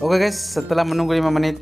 Oke guys, setelah menunggu 5 menit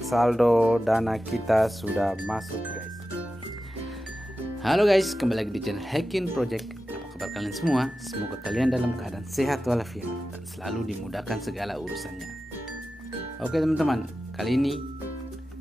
saldo dana kita sudah masuk guys. Halo guys, kembali lagi di channel Hacking Project. Apa kabar kalian semua? Semoga kalian dalam keadaan sehat walafiat dan selalu dimudahkan segala urusannya. Oke teman-teman, kali ini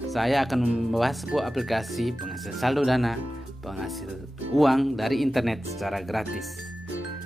saya akan membahas sebuah aplikasi penghasil saldo dana, penghasil uang dari internet secara gratis.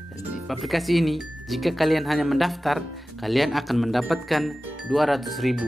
Dan di aplikasi ini, jika kalian hanya mendaftar, kalian akan mendapatkan Rp200.000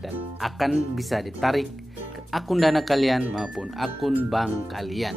dan akan bisa ditarik ke akun dana kalian maupun akun bank kalian.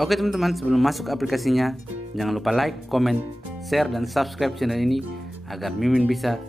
Oke teman-teman, sebelum masuk aplikasinya, jangan lupa like, comment, share, dan subscribe channel ini agar Mimin bisa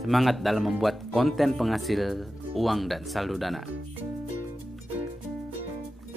semangat dalam membuat konten penghasil uang dan saldo dana.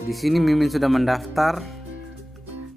Di sini Mimin sudah mendaftar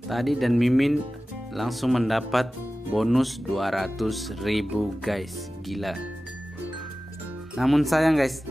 tadi dan Mimin langsung mendapat bonus 200 ribu guys. Gila. Namun sayang guys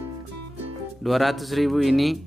200 ribu ini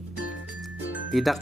tidak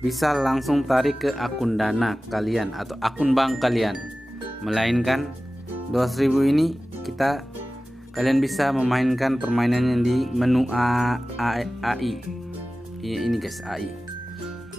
bisa langsung tarik ke akun dana kalian atau akun bank kalian. Melainkan 200 ribu ini kita kalian bisa memainkan permainan yang di menu AI ini guys AI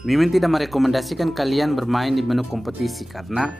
Mimin tidak merekomendasikan kalian bermain di menu kompetisi karena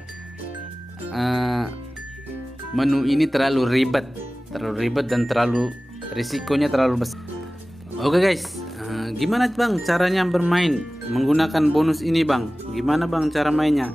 uh, menu ini terlalu ribet. Terlalu ribet dan terlalu risikonya terlalu besar. Oke okay guys. Uh, gimana bang caranya bermain menggunakan bonus ini bang? Gimana bang cara mainnya?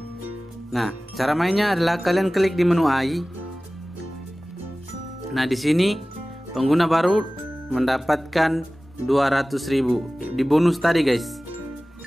Nah cara mainnya adalah kalian klik di menu AI nah di sini pengguna baru mendapatkan 200.000 di bonus tadi guys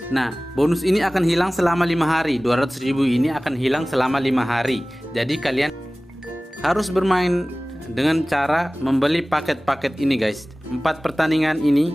Nah, bonus ini akan hilang selama lima hari. 200 ribu ini akan hilang selama lima hari. Jadi kalian harus bermain dengan cara membeli paket-paket ini, guys. Empat pertandingan ini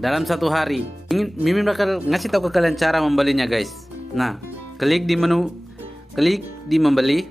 dalam satu hari. Mimin bakal ngasih tahu ke kalian cara membelinya, guys. Nah, klik di menu, klik di membeli.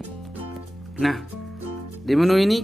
Nah, di menu ini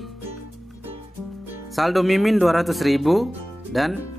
saldo Mimin 200 ribu dan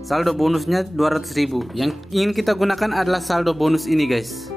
saldo bonusnya 200.000 yang ingin kita gunakan adalah saldo bonus ini guys.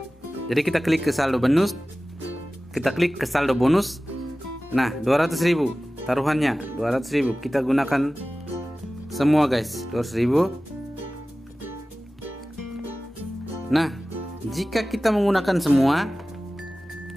Jadi kita klik ke saldo bonus. Kita klik ke saldo bonus. Nah 200.000 taruhannya 200.000 kita gunakan semua guys. 200.000 nah jika kita menggunakan semua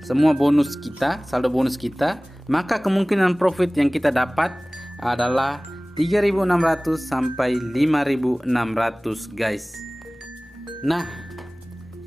semua bonus kita saldo bonus kita maka kemungkinan profit yang kita dapat adalah 3600 sampai 5600 guys. Nah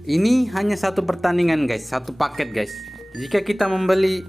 ini hanya satu pertandingan guys. Satu paket guys. Jika kita membeli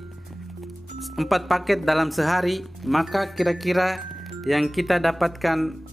empat paket dalam sehari maka kira-kira yang kita dapatkan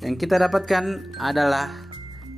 yang kita dapatkan adalah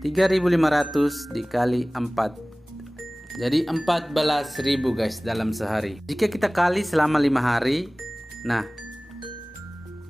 3500 dikali 4 jadi 14.000 guys dalam sehari. Jika kita kali selama lima hari nah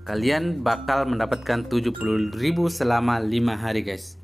kalian bakal mendapatkan 70.000 selama 5 hari guys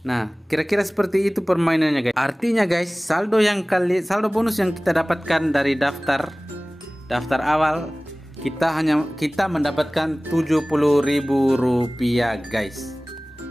Nah, kira-kira seperti itu permainannya guys. Artinya guys, saldo yang kali saldo bonus yang kita dapatkan dari daftar daftar awal kita hanya kita mendapatkan 70.000 rupiah guys.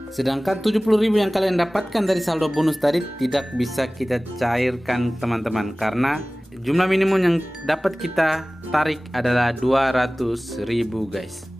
Sedangkan 70.000 yang kalian dapatkan dari saldo bonus tadi tidak bisa kita cairkan teman-teman karena jumlah minimum yang dapat kita tarik adalah 200.000 guys.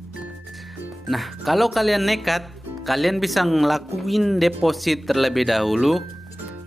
Nah, kalau kalian nekat, kalian bisa ngelakuin deposit terlebih dahulu.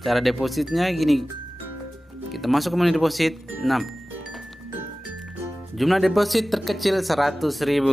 Cara depositnya gini. Kita masuk ke menu deposit. 6. Jumlah deposit terkecil 100.000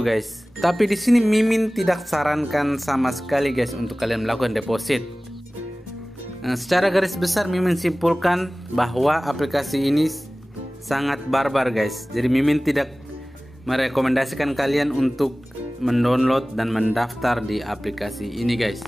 guys. Tapi di sini Mimin tidak sarankan sama sekali guys untuk kalian melakukan deposit. Nah, secara garis besar Mimin simpulkan bahwa aplikasi ini sangat barbar guys. Jadi Mimin tidak merekomendasikan kalian untuk mendownload dan mendaftar di aplikasi ini guys.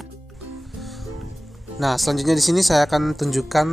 Nah, selanjutnya di sini saya akan tunjukkan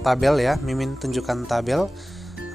tabel ya, Mimin tunjukkan tabel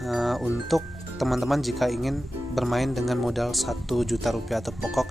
uh, untuk teman-teman jika ingin bermain dengan modal 1 juta rupiah atau pokok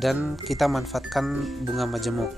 dan kita manfaatkan bunga majemuk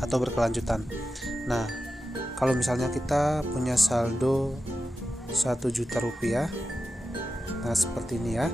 atau berkelanjutan. Nah, kalau misalnya kita punya saldo 1 juta rupiah nah seperti ini ya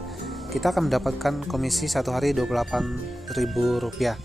kita akan mendapatkan komisi satu hari Rp28.000.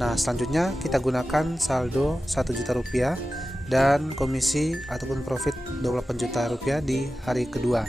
Nah, selanjutnya kita gunakan saldo 1 juta rupiah dan komisi ataupun profit 28 juta rupiah di hari kedua.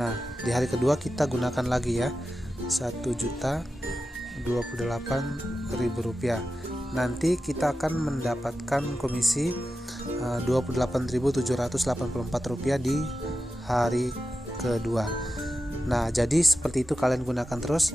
Nah, di hari kedua kita gunakan lagi ya. 1 juta 28 ribu rupiah. Nanti kita akan mendapatkan komisi uh, 28.784 rupiah di hari kedua. Nah, jadi seperti itu kalian gunakan terus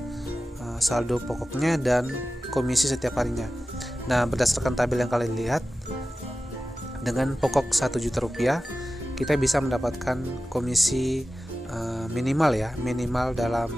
uh, saldo pokoknya dan komisi setiap harinya. Nah, berdasarkan tabel yang kalian lihat dengan pokok 1 juta rupiah, kita bisa mendapatkan komisi uh, minimal ya, minimal dalam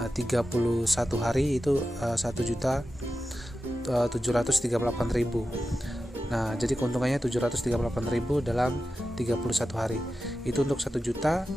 uh, 31 hari itu uh, 1 juta uh, 738 ribu. Nah, jadi keuntungannya 738.000 dalam 31 hari. Itu untuk 1 juta.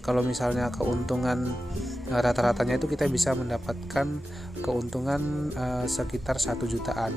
Kalau misalnya keuntungan uh, rata-ratanya itu kita bisa mendapatkan keuntungan uh, sekitar 1 jutaan.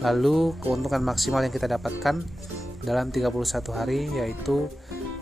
Lalu keuntungan maksimal yang kita dapatkan dalam 31 hari yaitu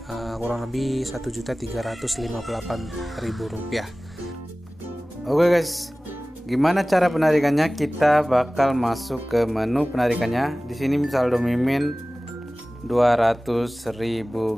uh, kurang lebih 1.358.000 rupiah. Oke guys, Gimana cara penarikannya? Kita bakal masuk ke menu penarikannya. Di sini saldo mimin 200.000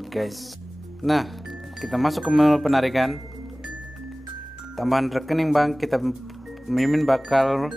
guys. Nah, kita masuk ke menu penarikan. Tambahan rekening bank kita mimin bakal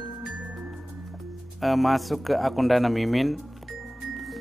uh, masuk ke akun dana mimin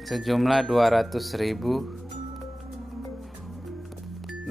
sejumlah 200.000.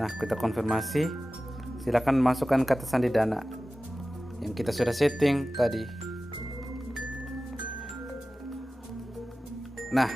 Nah, kita konfirmasi. Silakan masukkan kata sandi dana yang kita sudah setting tadi. Nah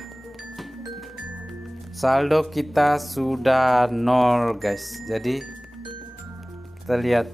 saldo kita sudah nol guys. Jadi kita lihat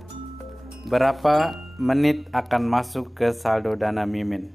berapa menit akan masuk ke saldo dana mimin.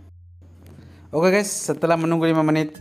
Oke guys setelah menunggu 5 menit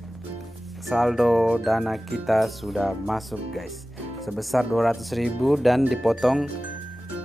saldo dana kita sudah masuk guys. Sebesar 200.000 dan dipotong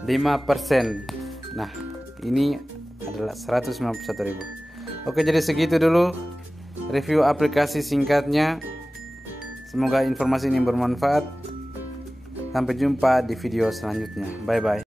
5% nah ini adalah 191.000 Oke jadi segitu dulu review aplikasi singkatnya. Semoga informasi ini bermanfaat. Sampai jumpa di video selanjutnya. Bye bye